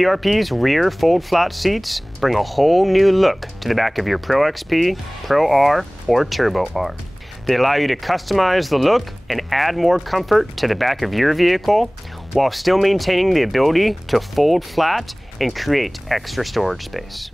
PRP's rear fold flat seats bring a whole new look to the back of your Pro XP, Pro R, or Turbo R. They allow you to customize the look and add more comfort to the back of your vehicle while still maintaining the ability to fold flat and create extra storage space.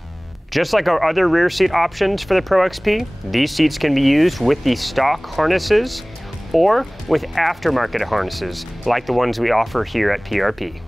Just like our other rear seat options for the Pro XP, these seats can be used with the stock harnesses or with aftermarket harnesses like the ones we offer here at PRP.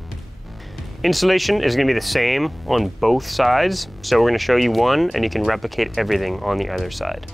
Installation is going to be the same on both sides, so we're going to show you one and you can replicate everything on the other side.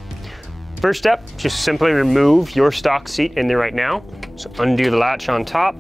First step, just simply remove your stock seat in there right now. So undo the latch on top,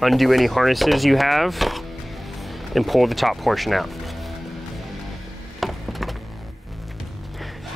undo any harnesses you have, and pull the top portion out.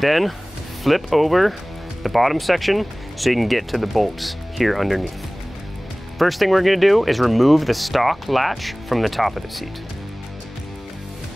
Then flip over the bottom section so you can get to the bolts here underneath. First thing we're gonna do is remove the stock latch from the top of the seat.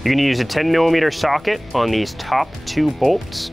You're gonna use a 10 millimeter socket on these top two bolts,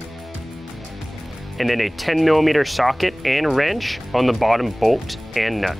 and then a 10 millimeter socket and wrench on the bottom bolt and nut.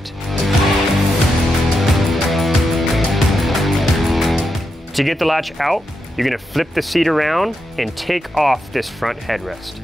To get the latch out, you're gonna flip the seat around and take off this front headrest.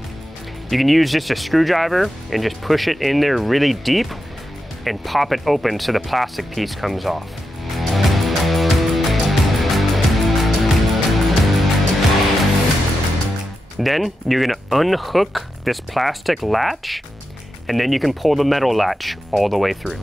You can use just a screwdriver and just push it in there really deep and pop it open so the plastic piece comes off. Then you're gonna unhook this plastic latch and then you can pull the metal latch all the way through.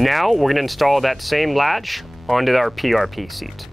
Now we're gonna install that same latch onto our PRP seat.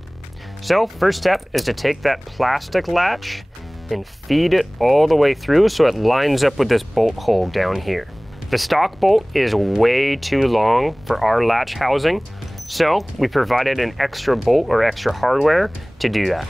So first step is to take that plastic latch and feed it all the way through so it lines up with this bolt hole down here. The stock bolt is way too long for our latch housing, so we provided an extra bolt or extra hardware to do that.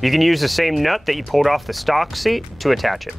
You can use the same nut that you pulled off the stock seat to attach it.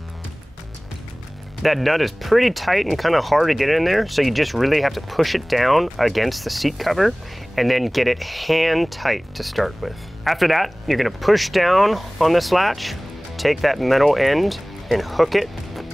That nut is pretty tight and kind of hard to get in there, so you just really have to push it down against the seat cover and then get it hand tight to start with. After that, you're gonna push down on this latch, take that metal end and hook it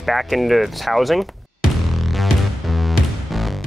back into its housing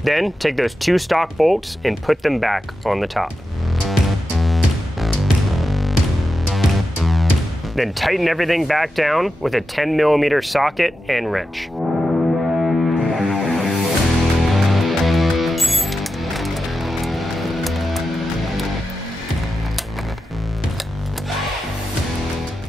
then take those two stock bolts and put them back on the top. Then tighten everything back down with a 10 millimeter socket and wrench.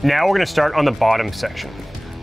Now we're gonna start on the bottom section.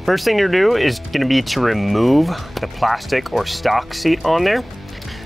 First thing you're going to do is gonna be to remove the plastic or stock seat on there.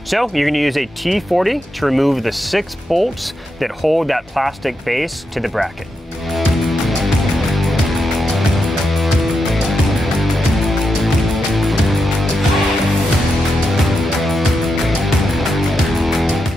So you're gonna use a T40 to remove the six bolts that hold that plastic base to the bracket.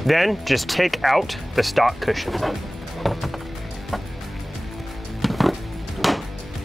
Then just take out the stock cushion.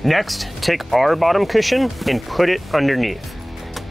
Next, take our bottom cushion and put it underneath.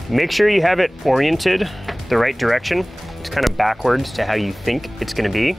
Make sure you have it oriented the right direction. It's kind of backwards to how you think it's gonna be.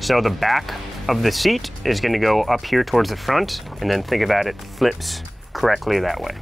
So the back of the seat is gonna go up here towards the front and then think about it flips correctly that way.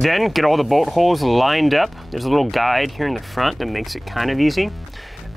Then get all the bolt holes lined up. There's a little guide here in the front that makes it kind of easy.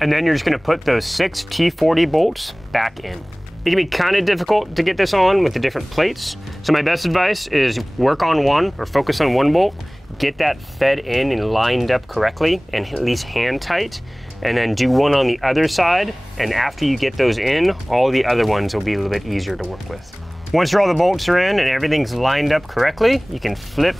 And then you're just gonna put those six T40 bolts back in. It can be kind of difficult to get this on with the different plates. So my best advice is work on one or focus on one bolt, get that fed in and lined up correctly and at least hand tight, and then do one on the other side. And after you get those in, all the other ones will be a little bit easier to work with. Once all the bolts are in and everything's lined up correctly, you can flip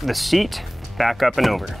the seat back up and over.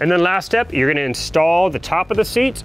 And then last step, you're gonna install the top of the seat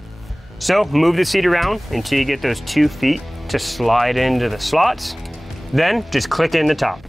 so move the seat around until you get those two feet to slide into the slots. Then just click in the top.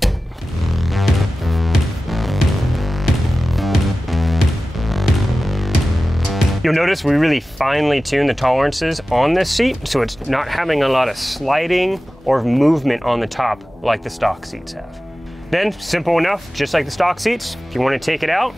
You'll notice we really finely tune the tolerances on this seat so it's not having a lot of sliding or movement on the top like the stock seats have. Then, simple enough, just like the stock seats, if you want to take it out,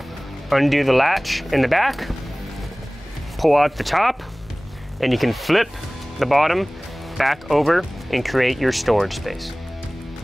undo the latch in the back, pull out the top, and you can flip the bottom back over and create your storage space.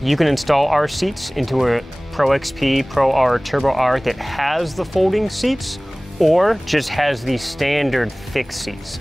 You can install our seats into a Pro XP, Pro R, Turbo R that has the folding seats, or just has the standard fixed seats.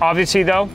Obviously though,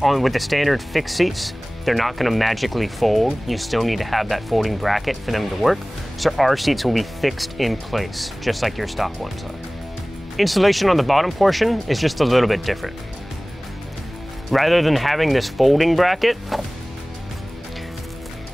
on with the standard fixed seats, they're not gonna magically fold. You still need to have that folding bracket for them to work. So our seats will be fixed in place, just like your stock ones are. Installation on the bottom portion is just a little bit different. Rather than having this folding bracket,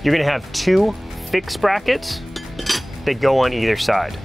you're gonna have two fixed brackets that go on either side.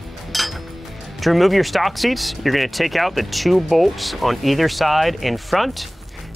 To remove your stock seats, you're gonna take out the two bolts on either side in front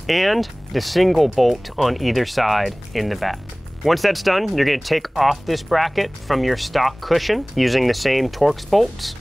and the single bolt on either side in the back. Once that's done, you're gonna take off this bracket from your stock cushion using the same Torx bolts.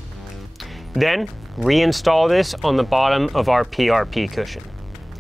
Then reinstall this on the bottom of our PRP cushion.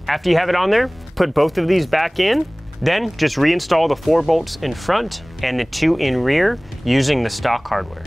After you have it on there, put both of these back in, then just reinstall the four bolts in front and the two in rear using the stock hardware.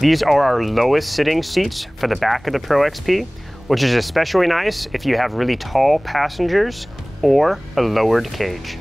These are our lowest sitting seats for the back of the Pro XP, which is especially nice if you have really tall passengers or a lowered cage.